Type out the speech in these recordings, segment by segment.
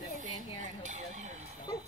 Just stand here and hope he doesn't hurt himself.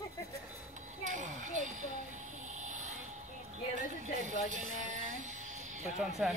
Yeah, there's a dead bug in there. Which on ten.